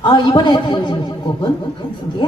아, 이번에 들려줄 곡은 한승기의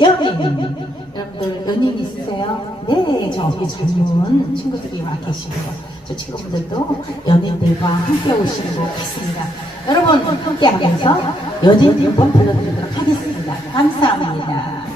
연인. 여러분들 연인 있으세요? 네, 저기 젊은 친구들이 와 계시고요. 저 친구분들도 연인들과 함께 오시는 것 같습니다. 여러분, 함께 하면서 연인 한번 불러드리도록 하겠습니다. 감사합니다.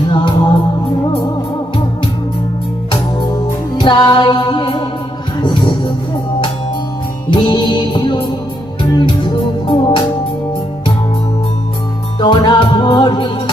지나면 나의 가슴에 이별을 두고 떠나버린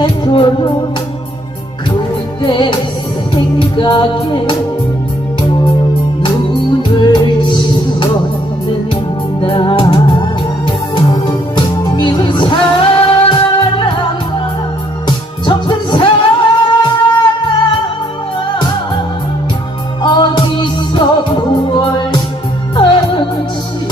새도록 그대 생각에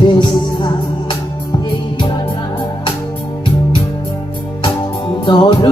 세상에 태어나 너를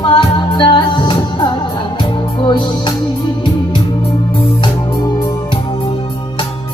만나 살아간 것이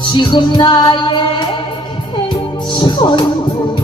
지금 나의 전부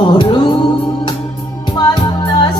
너를 만나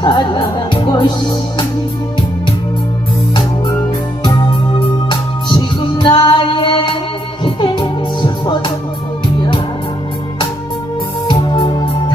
살아간 것이 지금 나에게 선물이야.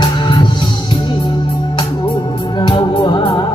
다시 돌아와.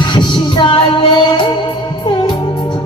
다시 나에게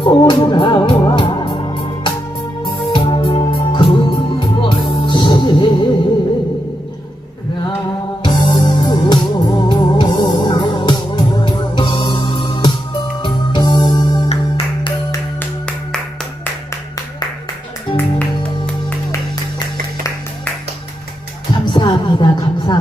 돌아와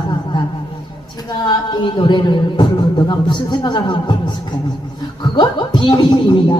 감사합니다. 제가 이 노래를 부르는 동안 무슨 생각을 하고 불렀을까요? 그건 비밀입니다.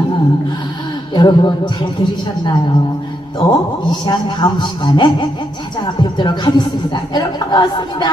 여러분 잘 들으셨나요? 또 이 시간 다음 시간에 찾아뵙도록 하겠습니다. 여러분 반갑습니다.